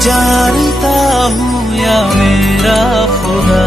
जानता हूँ या मेरा खुदा,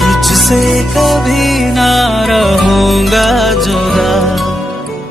तुझसे कभी ना रहूँगा जुदा।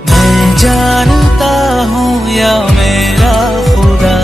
मैं जानता हूँ या मेरा खुदा,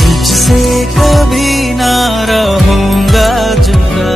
तुझसे कभी ना रहूँगा जुदा।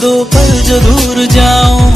दो पल जो दूर जाऊँ,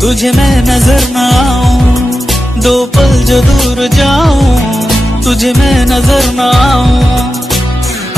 तुझे मैं नज़र ना आऊँ। दो पल जो दूर जाऊँ तुझे मैं नज़र ना आऊँ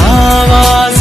आवाज़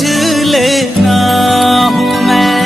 समझ लेना हूँ मैं।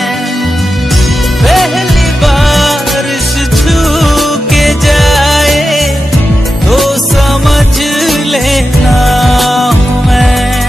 पहली बारिश छू के जाए तो समझ लेना हूँ मैं।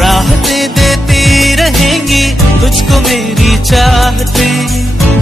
राहतें देती रहेंगी तुझको मेरी चाहते।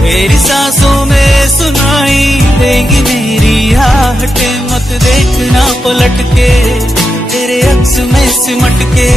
मेरी सांसों में सुनाई देंगी मेरी आहटे। मत देखना पलट के तेरे अक्स में सिमट के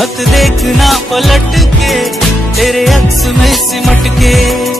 मत देखना पलट के तेरे अक्स में सिमट के।